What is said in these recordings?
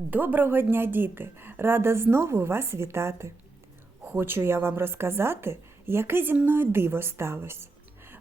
Доброго дня, діти! Рада знову вас вітати. Хочу я вам розказати, яке зі мною диво сталося.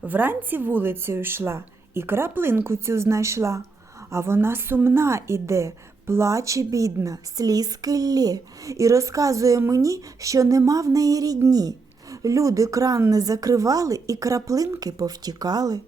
Вранці вулицею йшла і краплинку цю знайшла, а вона сумна іде, плаче бідна, слізки лє, і розказує мені, що нема в неї рідні. Люди кран не закривали і краплинки повтікали.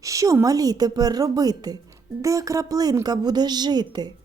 Що малій тепер робити? Де краплинка буде жити?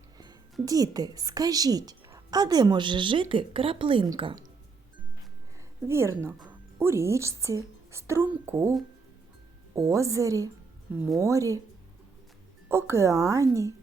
Діти, скажіть, а де може жити краплинка? Вірно, у річці, струмку, озері, морі, океані,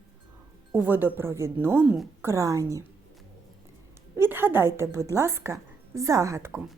у водопровідному крані. Відгадайте, будь ласка, загадку.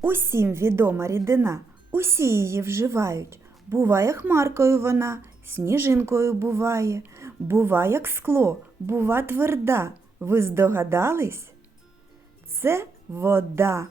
Усім відома рідина, усі її вживають. Буває хмаркою вона, сніжинкою буває, бува як скло, бува тверда. Ви здогадались? Це вода.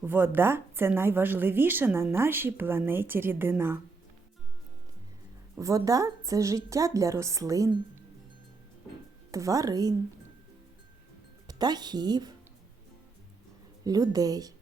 Вода це найважливіша на нашій планеті рідина. Вода це життя для рослин, тварин, птахів, людей.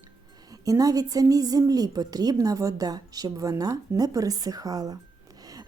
І навіть самій землі потрібна вода, щоб вона не пересихала.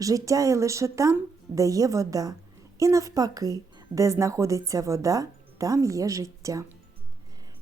Життя є лише там, де є вода, і навпаки, де знаходиться вода, там є життя.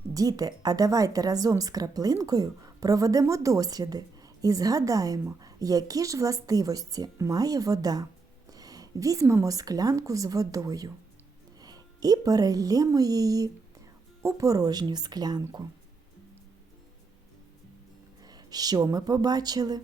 Діти, а давайте разом з краплинкою проведемо досліди і згадаємо, які ж властивості має вода. Візьмемо склянку з водою і перельємо її у порожню склянку. Що ми побачили?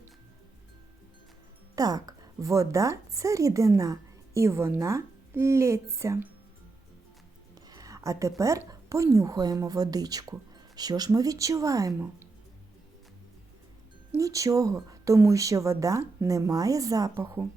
Так, вода це рідина, і вона лється. А тепер понюхаємо водичку. Що ж ми відчуваємо? Нічого, тому що вода не має запаху.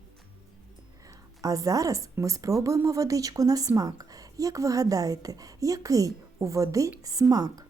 А зараз ми спробуємо водичку на смак. Як ви гадаєте, який у води смак?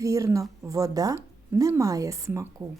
Вірно, вода не має смаку.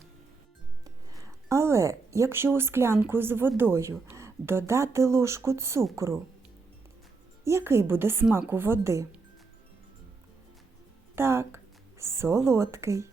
Але якщо у склянку з водою додати ложку цукру, який буде смак у води? Так, солодкий.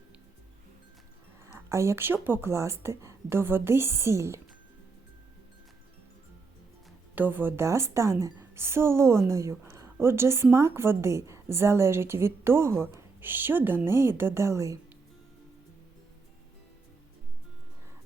А якщо покласти до води сіль, то вода стане солоною. Отже, смак води залежить від того, що до неї додали.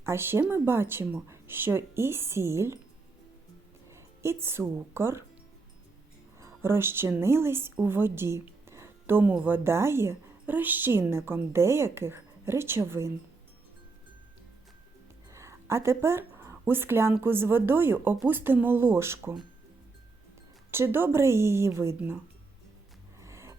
А ще ми бачимо, що і сіль, і цукор розчинились у воді, тому вода є розчинником деяких речовин. А тепер у склянку з водою опустимо ложку. Чи добре її видно?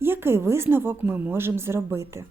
Який висновок ми можемо зробити?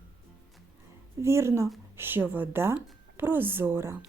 Вірно, що вода прозора.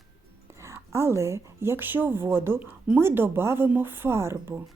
Але якщо в воду ми додамо фарбу,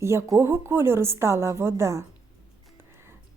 якого кольору стала вода?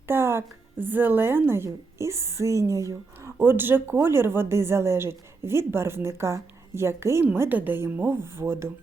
Так, зеленою і синьою. Отже, колір води залежить від барвника, який ми додаємо в воду.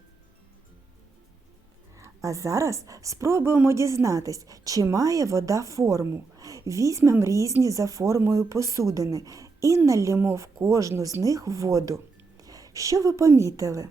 А зараз спробуємо дізнатись, чи має вода форму. Візьмемо різні за формою посудини і налємо в кожну з них воду. Що ви помітили?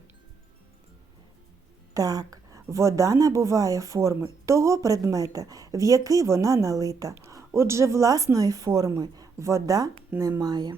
Так, вода набуває форми того предмета, в який вона налита. Отже, власної форми вода не має.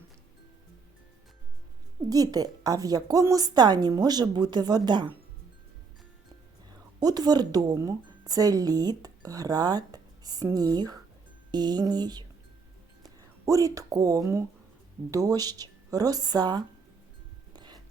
Діти, а в якому стані може бути вода? У твердому це лід, град, сніг, іній. У рідкому дощ, роса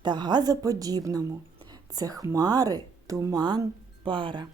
та газоподібному це хмари, туман, пара.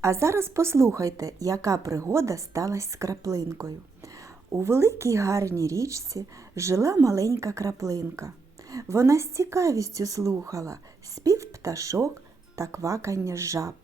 А зараз послухайте, яка пригода сталася з краплинкою. У великій гарній річці жила маленька краплинка. Вона з цікавістю слухала спів пташок та квакання жаб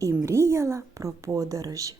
і мріяла про подорожі.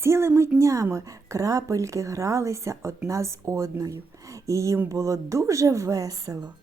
Цілими днями крапельки гралися одна з одною, і їм було дуже весело.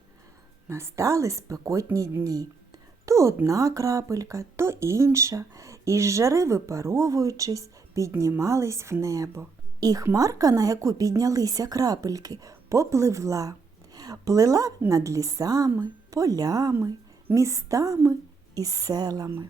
Настали спекотні дні. То одна крапелька, то інша, і з жари випаровуючись, піднімались в небо. І хмарка, на яку піднялися крапельки, попливла, плила над лісами, полями, містами і селами.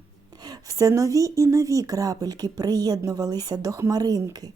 Все нові і нові крапельки приєднувалися до хмаринки.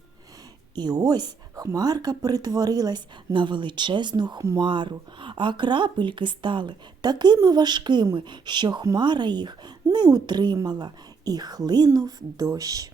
І ось хмарка перетворилась на величезну хмару, а крапельки стали такими важкими, що хмара їх не утримала, і хлинув дощ.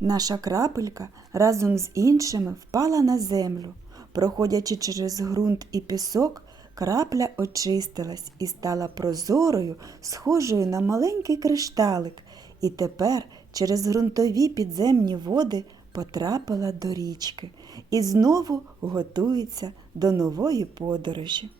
Наша крапелька разом з іншими впала на землю. Проходячи через ґрунт і пісок, крапля очистилась і стала прозорою, схожою на маленький кришталик, і тепер через ґрунтові підземні води потрапила до річки і знову готується до нової подорожі.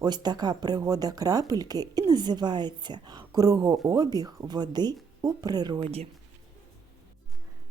Ось така пригода крапельки і називається кругообіг води у природі.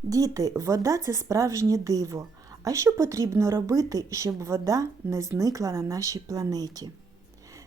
Діти, вода це справжнє диво. А що потрібно робити, щоб вода не зникла на нашій планеті?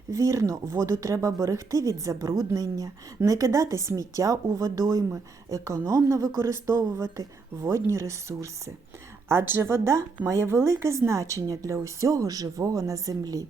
Вірно, воду треба берегти від забруднення, не кидати сміття у водойми, економно використовувати водні ресурси. Адже вода має велике значення для усього живого на землі.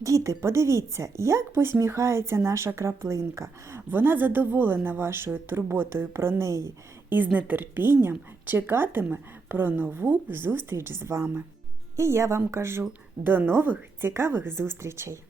Діти, подивіться, як посміхається наша краплинка. Вона задоволена вашою турботою про неї і з нетерпінням чекатиме про нову зустріч з вами. І я вам кажу до нових цікавих зустрічей!